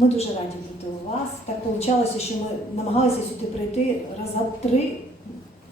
Ми дуже раді бути у вас. Так вийшло, що ми намагалися сюди прийти раза три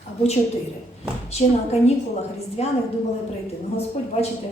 або чотири. Ще на канікулах різдвяних думали прийти. Ну, Господь, бачите,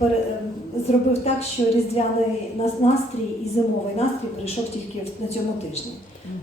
ем, зробив так, що різдвяний настрій і зимовий настрій прийшов тільки на цьому тижні.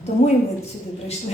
Тому і ми сюди прийшли.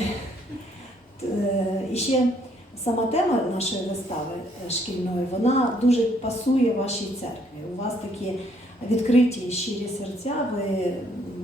Е, І ще сама тема нашої вистави е, шкільної, вона дуже пасує вашій церкві. У вас такі відкриті щирі серця, ви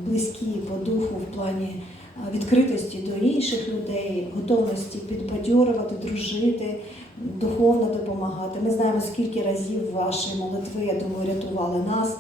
близькі по духу в плані е, відкритості до інших людей, готовності підбадьорювати, дружити, духовно допомагати. Ми знаємо, скільки разів ваші молитви, я думаю, рятували нас,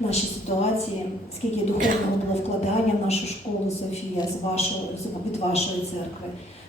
наші ситуації, скільки духовного було вкладання в нашу школу Софія з вашого, від вашої церкви.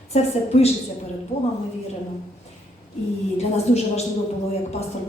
Це все пишеться перед Богом, ми віримо. Нас дуже важливо було, як пастор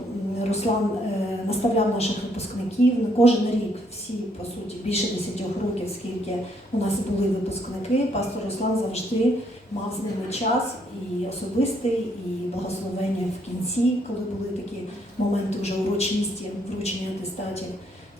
Руслан е, наставляв наших випускників на кожен рік, всі, по суті, більше 10 років, скільки у нас були випускники, пастор Руслан завжди мав з ними час і особистий, і благословення в кінці, коли були такі моменти вже урочисті, вручення атестатів.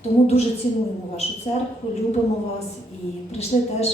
Тому дуже цінуємо вашу церкву, любимо вас і прийшли теж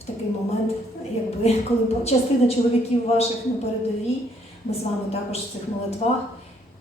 в такий момент, якби коли частина чоловіків ваших на передовій. Ми з вами також в цих молитвах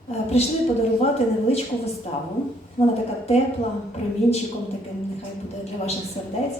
е, прийшли подарувати невеличку виставу. Вона така тепла, промінчиком таким, нехай буде для ваших сердець.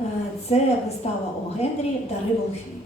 Е, Це вистава о Генрі Дари Волхвів.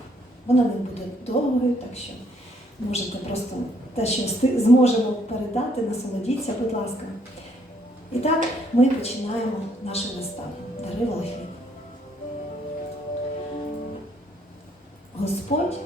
Вона не буде довгою, так що можете просто те, що зможемо передати, насолодіться, будь ласка. І так ми починаємо нашу виставу. Дари Волхвів. Господь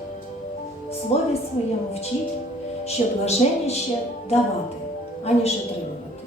слові своєму вчить, що блаженніше давати, аніж отримувати.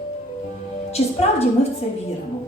Чи справді ми в це віримо?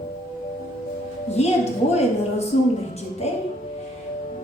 Є двоє нерозумних дітей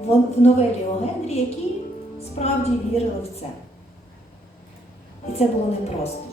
в новелі о Генрі, які справді вірили в це. І це було непросто.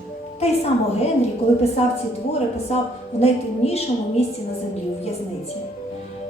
Та й сам О Генрі, коли писав ці твори, писав в найтемнішому місці на землі, у в'язниці,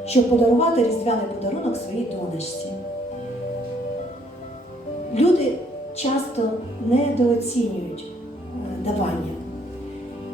щоб подарувати різдвяний подарунок своїй донечці. Люди часто недооцінюють е, давання.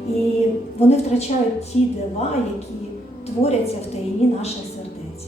І вони втрачають ті дива, які творяться в таїні наших сердець.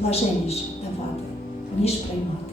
Блаженніше давати, ніж приймати.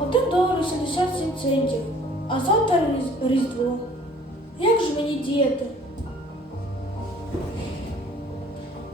Один долар і 77 центів, а завтра Різ- Різдво. Як ж мені діяти?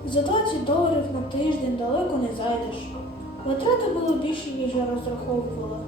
За 20 доларів на тиждень далеко не зайдеш. Витрати було більше, ніж я розраховувала.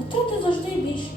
Витрати завжди більше.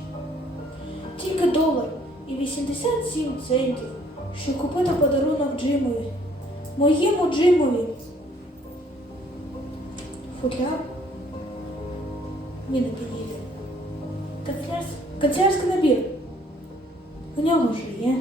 Тільки долар і 87 центів, щоб купити подарунок Джимові. Моєму Джимові. Футляр? Ні, не підійде. Канцелярський набір. У нього вже є.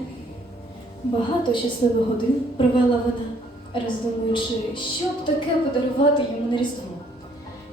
Багато щасливих годин провела вона, роздумуючи, що б таке подарувати йому на Різдво.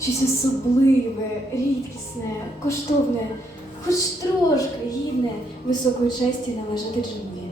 Щось особливе, рідкісне, коштовне, хоч трошки гідне високої честі належати Джимові.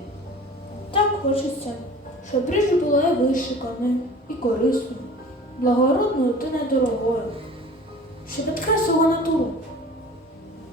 Так хочеться, щоб ріж була і вишиканою, і корисною, благородною та недорогою, щоб підкреслила натуру.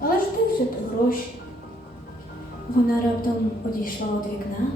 Але ж де взяти гроші? Вона раптом одійшла від вікна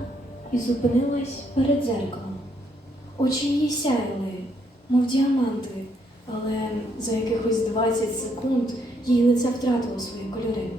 і зупинилась перед дзеркалом. Очі її сяяли, мов діаманти, але за якихось 20 секунд її лице втратило свої кольори.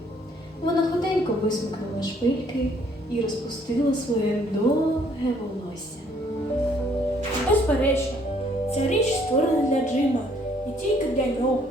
Вона худенько висмикнула шпильки і розпустила своє довге волосся. Безперечно, ця річ створена для Джима і тільки для нього.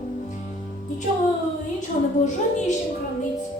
Нічого іншого не було іншій крамниці.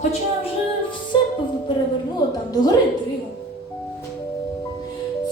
Хоча вже все перевернуло там до гори дивом.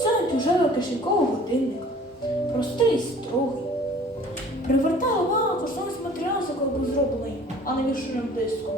Це тяжелий кишеньковий годинник, простий і строгий. Привертає увагу космос матеріал, з якого був зроблений, а не вішеним диском.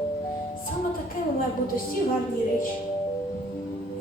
Саме такими мають бути всі гарні речі.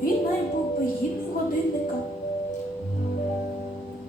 Він навіть був би гідним годинником.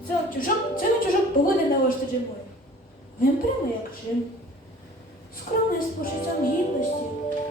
Це чужок, це не чужок повинен належати Джимові. Він прямо як Джим. Скромний з почуттям гідності,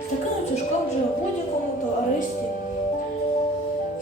з таким чужком у будь-якому товаристві.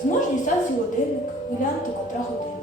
Зможній стаці годинник, гляньте котра година.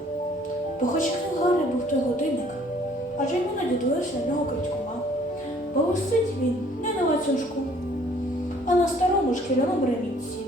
Бо хоч який гарний був той годинник, адже йому дивився на нього крадькома. Бо висить він не на лацюжку, а на старому шкіряному ремінці.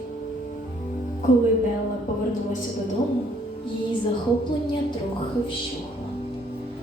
Коли Белла повернулася додому, її захоплення трохи вщухло.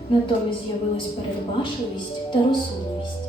Натомість з'явилась передбачливість та розсудливість.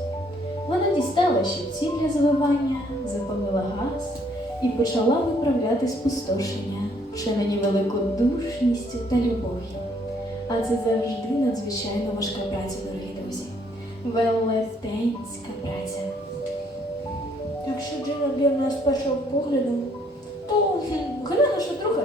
Вона дістала щипці для звивання, запалила газ і почала виправляти спустошення, вчинені великодушністю та любов'ю. А це завжди надзвичайно важка праця, дорогі друзі. Велетенська праця. Якщо Джим б'є з першого погляду, то хм, глянувши трохи,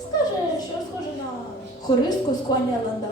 скаже, що схоже на хористку з Кланерленда.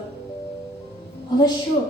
Але що?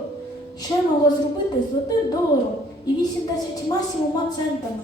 Що я могла зробити з одним доларом і 87 центами?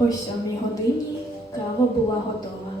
О сьомій годині кава була готова,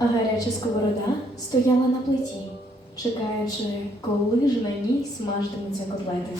а гаряча сковорода стояла на плиті, чекаючи, коли ж на ній смажитимуться котлети.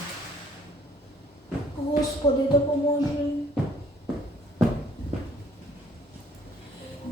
Господи, допоможи.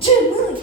Джимми!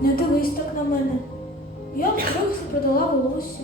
Не дивись так на мене. Я трохи продала волосся,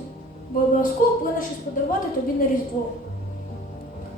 бо обов'язково повинна щось подарувати тобі на Різдво.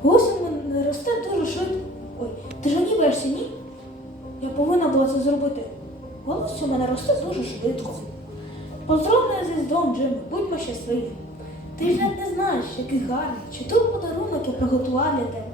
Волосся мене росте дуже Волосся в мене росте дуже швидко. Поздравляю зі Різдвом, Джим, будьмо щасливі. Ти ж навіть не знаєш, який гарний, чи той подарунок я приготувала для тебе.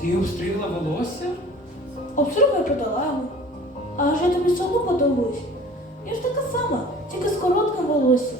Ти обстрілила волосся? Обстрілку я продала йому. А вже тобі все одно подобаюсь. Я ж така сама, тільки з коротким волоссям.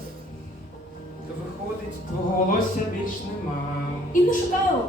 То виходить, твого волосся більш нема. І не шукай його.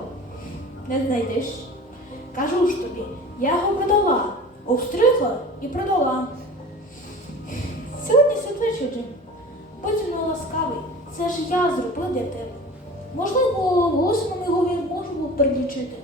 Не знайдеш. Кажу ж тобі, я його продала, обстригла і продала. Сьогодні святвечір, Будь мною ласкавий. Це ж я зробив для тебе. Можливо, моєго я можу було перелічити.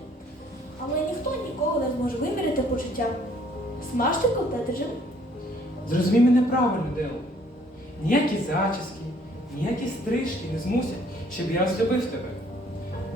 Але ніхто ніколи не зможе виміряти почуття. Смажте котлети, Джим. Зрозумій мене правильно, Дел. Ніякі зачіски, ніякі стрижки не змусять, щоб я злюбив тебе.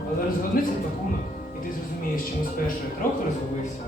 Але розгорни пакунок, і ти зрозумієш, чому з першої трохи розгубився.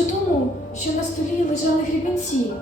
Річ тому, що на столі лежали грібінці,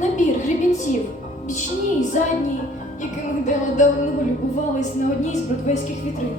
набір грібінців, бічні і задні, якими Дела давно любувались на одній з бродвейських вітрин.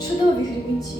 Чудові грібінці,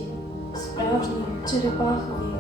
справжні, черепахові,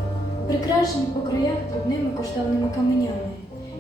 прикрашені по краях дрібними коштовними каменями.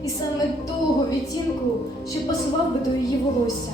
І саме того відтінку, що пасував би до її волосся.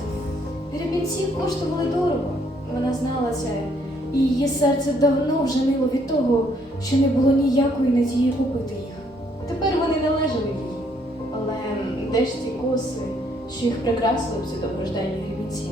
Гребінці коштували дорого, вона знала це, і її серце давно вже нило від того, що не було ніякої надії купити їх. Тепер вони належали їй, але де ж ті коси, що їх прикрасили б ці довгожданні гребінці?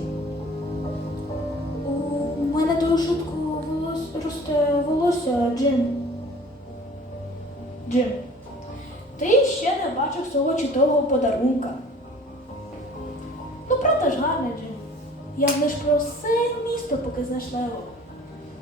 У мене дуже швидко волос... росте волосся, Джим. Джим, ти ще не бачив свого чудового подарунка. Ну, правда ж гарний, Джим. Я б лиш про все місто, поки знайшла його.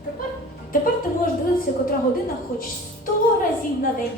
Тепер, тепер ти можеш дивитися, котра година хоч сто разів на день.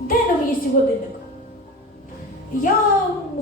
Де нам є сій годинник? Я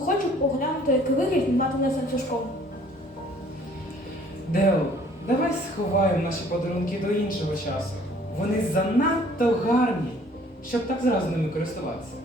хочу поглянути, який вигляд матиме з ланцюжком. Дел, давай сховаємо наші подарунки до іншого часу. Вони занадто гарні, щоб так зразу ними користуватися.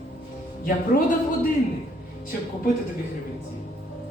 Я продав годинник, щоб купити тобі гребінці.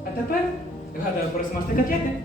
А тепер, гадаю, порозмажте котлети.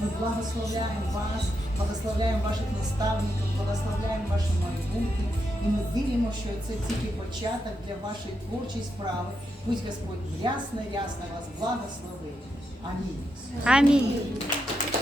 Ми благословляємо вас, благословляємо ваших наставників, благословляємо ваші майбутні. І ми віримо, що це тільки початок для вашої творчої справи. Пусть Господь ясно, ясно вас благословить. Амінь. Амінь.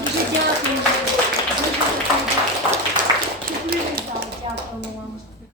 Дуже дякую. Дуже дякую. Дякуємо вам.